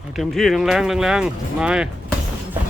เอาเต็มที่แรงๆแรงๆนา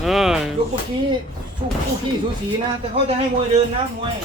เออยกเมื่อกี้สู้คู่ขี้สูสีนะ แต่เขาจะให้มวยเดินนะมวย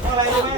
เพราะอะไรรู้ไหม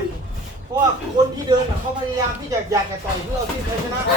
เพราะว่าคนที่เดินน่ะเขาพยายามที่จะอยากจะต่อยเพื่อเอาที่ชัยชนะเขา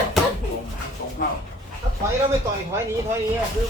ถ้าถอยแล้วไม่ต่อยถอยหนีถอยหนีอะคือ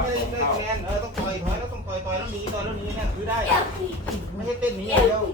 ไม่ได้ได้คะแนนเออต้องต่อยถอยแล้วต้องต่อยต่อยแล้วหนีต่อยแล้วหนีเนี่ยคือได้ ไม่ใช่เต้นหนีอย่างเดียว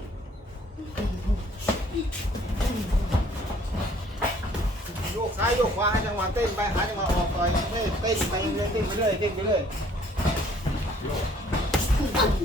โยก ซ้ายโยกขวาให้จังหวะเต้นไปหาจังหวะออกต่อยไม่เต้นไปเรื่อยเต้นไปเรื่อยเต้นไปเรื่อย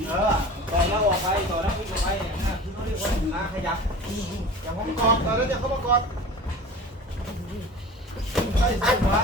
เออต่อยแล้วออกไปต่อยแล้ววิ่งออกไปเนี่ยนะเขาเรียกว่าขาขยับอย่างเขากอบต่อยแล้วจะเขาประกอบใช่ใช่ขวา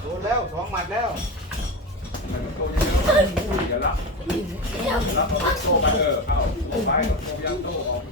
โดนแล้วสองหมัดแล้วเยอะๆอย่ารับรับโตไปเออเข้าโตไปโตยังโตออก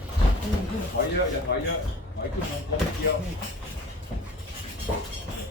ถอยเยอะอย่าถอยเยอะถอยขึ้นตรงกลมเดียว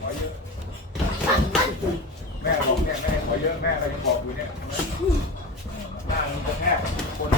ถอเยอะ แม่บอกเนี่ยแม่ถอเยอะแม่เรยังบอกอยู่เนี่ยหน้ามันจะแทบคน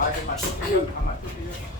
ไปเป็นหมัดชุดเยอะทำหมัดชุดเยอะ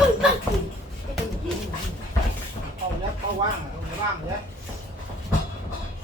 เข้าเนี้ยเข้าว่างอะตรงนี้ว่างเนี้ย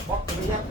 บล็อกตรงนี้ยับ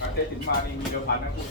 อาเจ๊ถึงมานี่มีเดิมพันนะคุณ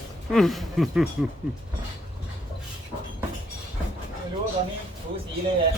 ไม่รู้ว่าตอนนี้สูสีเลยแหละ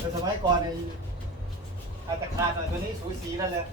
แต่สมัยก่อนเนี่ยอาจจะขาดหน่อยตัวนี้สูสีแล้วเลย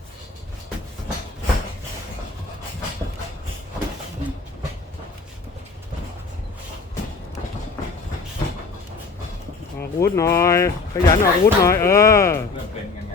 ออกวุธหน่อย ขยันออกอาวุธหน่อย เออเริ่มเป็นยังไง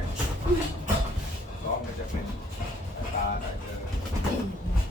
ร้องมันจะเป็นตาไหนเจอ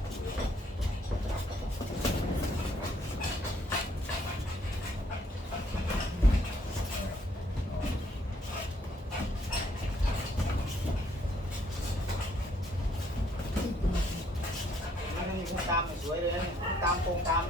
มันมีพุงตามสวยเลยนะพุงตามโครงตาม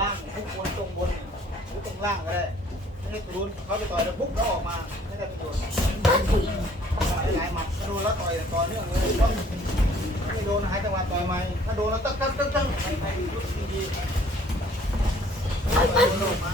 ล่างพุกบนตรงบนหรือตรงล่างก็ได้ ไม่ใช่ตูนเขาจะต่อยแล้วปุ๊บแล้วออกมาไม่ได้ประโยชน์หลายหมัดถ้าโดนแล้วต่อยต่อเนื่องเลยต้องไม่โดนหายจังหวะต่อยใหม่ถ้าโดนแล้วตั้งตั้งตั้งตั้งไปไปยุดดีๆโดนออกมา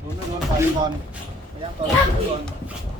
โดนไม่โดนต่อยก่อน ยายามต่อยไม่โดน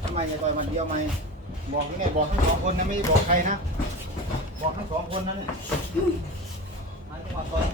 ทำไมอย่าต่อยมันเดียวไหมบอกยังไงบอกทั้งสองคนนะไม่ได้บอกใครนะ บอกทั้งสองคนนะนี่หาจังหวะต่อย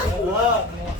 เออเนี่ย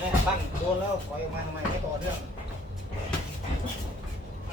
เนี่ยตั้งโดนแล้วต่อยออกมาทำไมไม่ต่อเรื่อง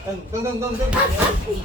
ตึ้งตึ้งตึ้งตึ้งตึ้ง